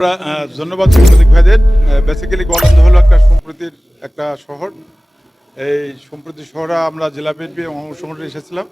ধন্যবাদ সাংবাদিক ভাইদের। বেসিক্যালি গলন্দ হলো একটা সম্প্রতির একটা শহর। এই সম্প্রতি শহরে আমরা জেলা বিএনপি অংশগ্রহণে এসেছিলাম।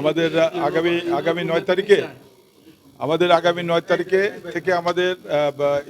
আমাদের আগামী আগামী নয় তারিখে, আমাদের আগামী নয় তারিখে থেকে আমাদের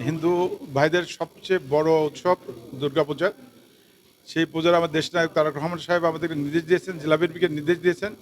হিন্দু ভাইদের সবচেয়ে বড় উৎসব দুর্গাপূজা সেই পূজার আমার দেশনায়ক তারক রহমান সাহেব আমাদেরকে নির্দেশ দিয়েছেন, জেলা বিএনপিকে নির্দেশ দিয়েছেন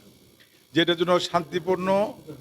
যে এটার জন্য শান্তিপূর্ণ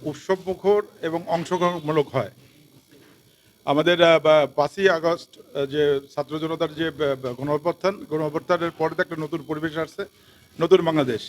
উৎসব মুখর এবং অংশগ্রহণমূলক হয়। আমাদের পাঁচই আগস্ট যে ছাত্র জনতার যে বা- বা গণ অভ্যুত্থান গণ পরে তো একটা নতুন পরিবেশ আসছে, নতুন বাংলাদেশ।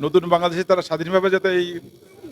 নতুন বাংলাদেশে তারা স্বাধীনভাবে যাতে এই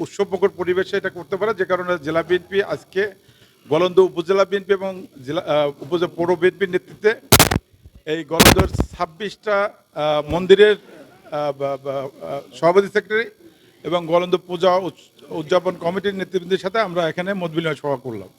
উৎসবমুখর পরিবেশে এটা করতে পারে, যে কারণে জেলা বিএনপি আজকে গলন্দ উপজেলা বিএনপি এবং জেলা উপজেলা পৌর বিএনপির নেতৃত্বে এই গলন্দর ছাব্বিশটা মন্দিরের সভাপতি সেক্রেটারি এবং গলন্দ পূজা উদযাপন কমিটির নেতৃবৃন্দের সাথে আমরা এখানে মত বিনিময় সভা করলাম।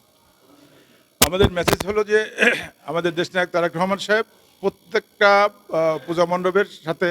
আমাদের মেসেজ হলো যে, আমাদের দেশনায়ক তারেক রহমান সাহেব প্রত্যেকটা পূজা মণ্ডপের সাথে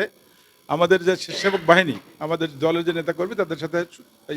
আমাদের যে স্বেচ্ছাসেবক বাহিনী, আমাদের দলের যে নেতাকর্মী, তাদের সাথে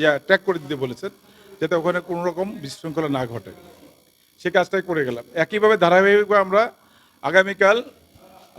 ইয়া ট্যাগ করে দিতে বলেছেন, যাতে ওখানে কোনো রকম বিশৃঙ্খলা না ঘটে। সে কাজটাই করে গেলাম। একইভাবে ধারাবাহিকভাবে আমরা আগামীকাল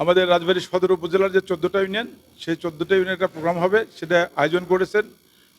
আমাদের রাজবাড়ী সদর উপজেলার যে চোদ্দোটা ইউনিয়ন, সেই চোদ্দোটা ইউনিয়ন একটা প্রোগ্রাম হবে। সেটা আয়োজন করেছেন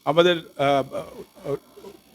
আমাদের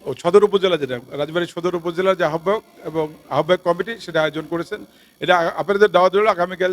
ও সদর উপজেলা যেটা, রাজবাড়ী সদর উপজেলার যে আহ্বায়ক এবং আহ্বায়ক কমিটি সেটা আয়োজন করেছেন। এটা আপনাদের দাওয়াত হলো আগামীকাল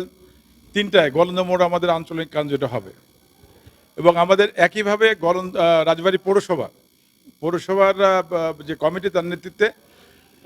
তিনটায়, গলন্দ মোড় আমাদের আঞ্চলিক কান যেটা হবে। এবং আমাদের একইভাবে গলন্দ রাজবাড়ী পৌরসভা, পৌরসভার যে কমিটি তার নেতৃত্বে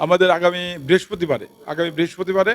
আমাদের আগামী বৃহস্পতিবারে আগামী বৃহস্পতিবারে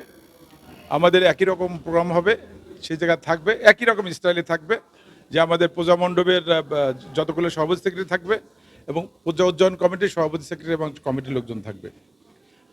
আমাদের একই রকম প্রোগ্রাম হবে, সেই জায়গায় থাকবে, একই রকম স্টাইলে থাকবে, যে আমাদের পূজা মণ্ডপের যতগুলো সভাপতি থাকবে এবং পূজা উজ্জয়ন কমিটির সভাপতি সেক্রেটারি এবং কমিটির লোকজন থাকবে।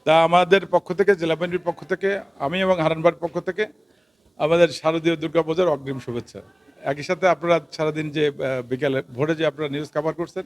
তা আমাদের পক্ষ থেকে, জেলা বিএনপির পক্ষ থেকে, আমি এবং হারানবার পক্ষ থেকে আমাদের শারদীয় দুর্গাপূজার অগ্রিম শুভেচ্ছা। একই সাথে আপনারা সারাদিন যে বিকালে, ভোরে যে আপনারা নিউজ কভার করছেন,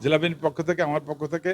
জেলা বিএনপির পক্ষ থেকে, আমার পক্ষ থেকে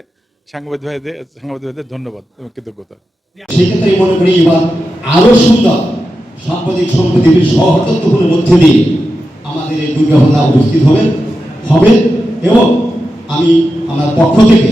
সাংবাদিক ভাইদের সাংবাদিক ভাইদের ধন্যবাদ এবং কৃতজ্ঞতা। সেক্ষেত্রে মনে করি এবার আরও সুন্দর সাম্প্রতিক সম্প্রীতির সহতত্বপূর্ণের মধ্যে দিয়ে আমাদের এই দুর্গাপূজা উপস্থিত হবেন হবে এবং আমি আমার পক্ষ থেকে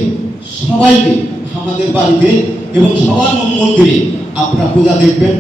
সবাইকে, আমাদের বাড়িতে এবং সবার মন্দিরে আপনারা পূজা দেখবেন,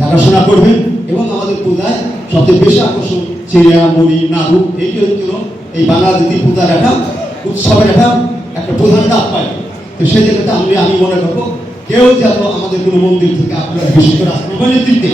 দেখাশোনা করবেন এবং আমাদের পূজায় সবচেয়ে বেশি আকর্ষণ চিড়িয়া, মুড়ি, নাড়ু এইটি হচ্ছিল এই বাংলাদেশি পূজার একটা উৎসবের একটা একটা প্রধান ডাক পাই তো জায়গাতে আমি আমি মনে করব, কেউ যেন আমাদের কোনো মন্দির থেকে আপনারা বিশেষ করে আসবেন নেতৃত্বে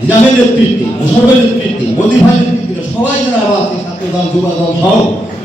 নিজামের নেতৃত্বে মুসলমের নেতৃত্বে মোদী ভাইয়ের সবাই যেন আছে ছাত্র দল যুবা দল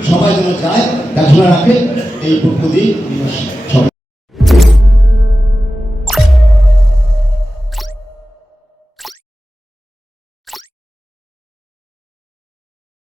সবাই যেন চায় দেখাশোনা রাখে এই সবাই।